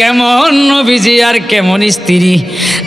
কেমন নবীজি আর কেমন স্ত্রী?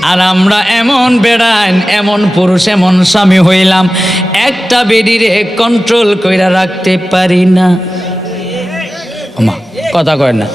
আর আমরা এমন বেড়ান এমন পুরুষ, এমন স্বামী হইলাম। একটা বেডিরে কন্ট্রোল কইরা রাখতে পারি না। কথা কয় না।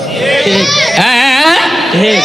হ্যাঁ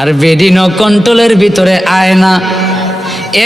আর বেডি ন কন্ট্রোলের ভিতরে আয় না।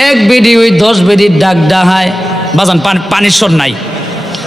এক বেডি ওই দশ বেডির ডাক ডাহায়। বাজান, পানি পানির সর নাই।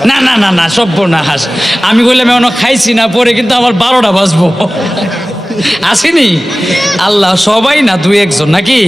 না না না না সব না হাস। আমি বললাম এখনও খাইছি না, পরে কিন্তু আমার বারোটা বাজবো। আসেনি? আল্লাহ সবাই না দু একজন নাকি?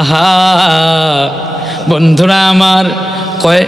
আহা বন্ধুরা আমার কয়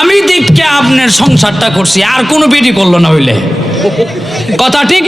আমি দেখকে আপনার সংসারটা করছি আর কোনো বেডি করল না হইলে। কথা ঠিক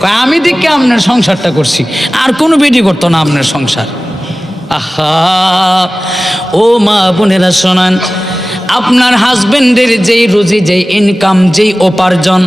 কয়, আমি দিকে আপনার সংসারটা করছি আর কোনো বেটি করতো না আপনার সংসার। আহা ও মা বোনেরা শোনান আপনার হাজবেন্ডের যেই রুজি যেই ইনকাম যেই উপার্জন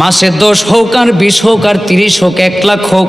মাসে দশ হোক আর বিশ হোক আর তিরিশ হোক, এক লাখ হোক,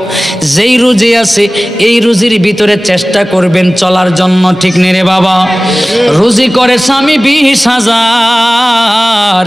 যেই রুজি আছে, এই রুজির ভিতরে চেষ্টা করবেন চলার জন্য, ঠিক নেই রে বাবা? রুজি করে স্বামী বিশ হাজার,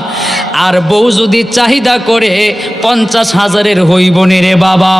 আর বউ যদি চাহিদা করে পঞ্চাশ হাজারের হইব রে বাবা?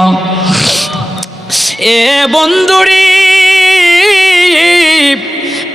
এ বন্ধুরি,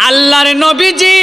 আল্লাহর নবীজি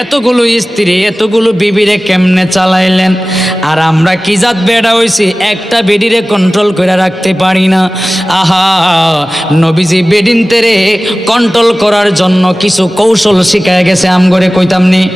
এতগুলো স্ত্রী, এতগুলো বিবিরে কেমনে চালাইলেন? আর আমরা কি জাত বেড়া হয়েছি একটা বেডিরে কন্ট্রোল করে রাখতে পারি না। আহা, নবীজি বেডিন তেরে কন্ট্রোল করার জন্য কিছু কৌশল শিখায় গেছে আমগরে, কইতাম নি?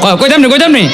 ক- কইতাম নি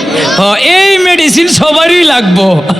এই মেডিসিন সবারই লাগবো।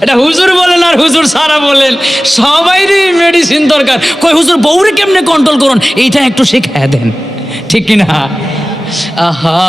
এটা হুজুর বলেন আর হুজুর সারা বলেন। সবাইরই মেডিসিন দরকার। কই হুজুর বউরে কেমনে কন্ট্রোল করুন? এইটা একটু শেখায় দেন। ঠিক কিনা? আহা,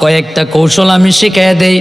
কয়েকটা কৌশল আমি শিখায় দেই।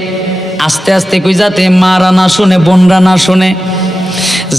আস্তে আস্তে কই যাতে মারা না শুনে, বোনরা না শুনে।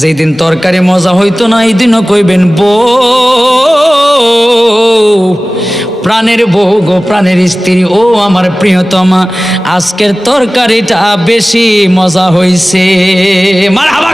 যেদিন তরকারি মজা হইতো না এই দিনও কইবেন, বউ, প্রাণের বউ গো, প্রাণের স্ত্রী, ও আমার প্রিয়তমা, আজকের তরকারিটা বেশি মজা হইছে। মার হাবা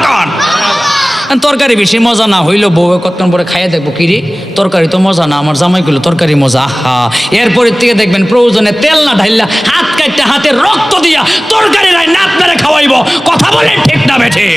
তরকারি বেশি মজা না হইল বউ কতক্ষণ পরে খাইয়ে দেখব কিরে তরকারি তো মজা না, আমার জামাইগুলো তরকারি মজা, আহা। এরপরের থেকে দেখবেন প্রয়োজনে তেল না ঢাইলা হাত কাটতে হাতে রক্ত দিয়া তরকারি রায় নাত আপনারা খাওয়াইব। কথা বলেন ঠিক না বেঠে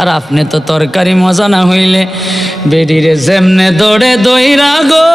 আর আপনি তো তরকারি মজা না হইলে বেডিরে যেমনে দৌড়ে দইরা গো।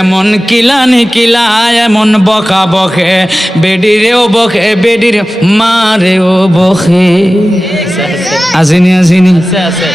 এমন কিলানি কিলা এমন বকা বকে বেডিরেও বকে বেডিরে মারেও বকে। আজিনি আসেনি আছে।